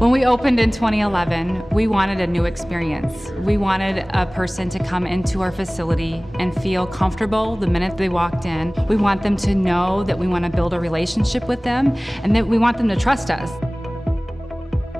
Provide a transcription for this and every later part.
When we opened in 2011, we wanted a new experience. We wanted a person to come into our facility and feel comfortable the minute they walked in. We want them to know that we want to build a relationship with them and that we want them to trust us.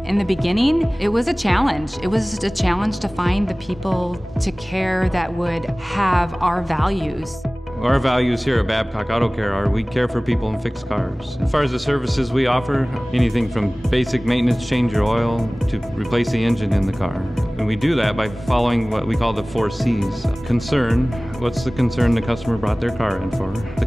In the beginning, it was a challenge. It was a challenge to find the people to care that would have our values. Our values here at Babcock Auto Care are we care for people and fix cars. As far as the services we offer, anything from basic maintenance, change your oil, to replace the engine in the car. And we do that by following what we call the four C's. Concern, what's the concern the customer brought their car in for? The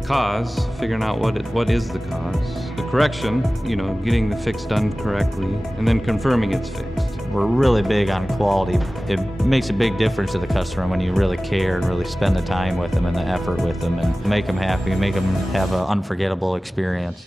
cause, figuring out what, it, what is the cause. The correction, you know, getting the fix done correctly, and then confirming it's fixed. We're really big on quality. It makes a big difference to the customer when you really care and really spend the time with them and the effort with them and make them happy make them have an unforgettable experience.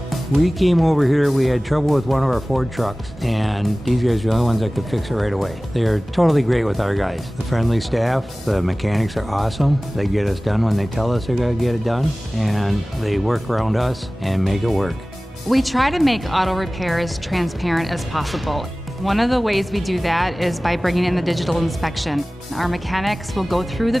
We came over here, we had trouble with one of our Ford trucks, and these guys are the only ones that could fix it right away. They are totally great with our guys. The friendly staff, the mechanics are awesome. They get us done when they tell us they're gonna get it done, and they work around us and make it work. We try to make auto repair as transparent as possible. One of the ways we do that is by bringing in the digital inspection. Our mechanics will go through the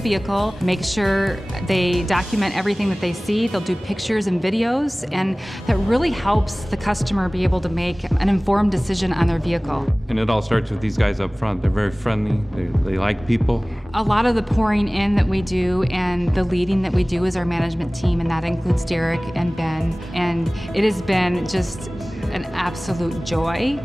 vehicle, make sure they document everything that they see. They'll do pictures and videos, and that really helps the customer be able to make an informed decision on their vehicle. And it all starts with these guys up front. They're very friendly, they, they like people. A lot of the pouring in that we do and the leading that we do is our management team, and that includes Derek and Ben. And it has been just an absolute joy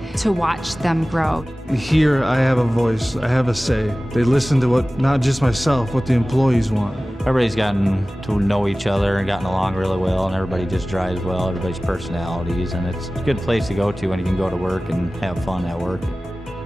to watch them grow. Here, I have a voice, I have a say. They listen to what, not just myself, what the employees want. Everybody's gotten to know each other and gotten along really well, and everybody just drives well, everybody's personalities, and it's a good place to go to when you can go to work and have fun at work.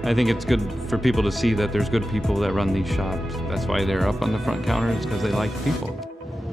I think it's good for people to see that there's good people that run these shops. That's why they're up on the front counters, because they like people.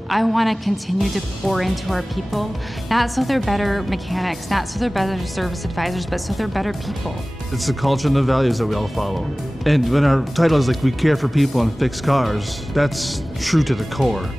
I want to continue to pour into our people, not so they're better mechanics, not so they're better service advisors, but so they're better people. It's the culture and the values that we all follow. And when our title is like, we care for people and fix cars, that's true to the core.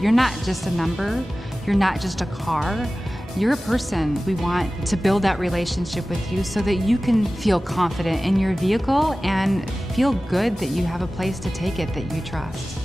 You're not just a number, you're not just a car. You're a person. We want to build that relationship with you so that you can feel confident in your vehicle and feel good that you have a place to take it that you trust.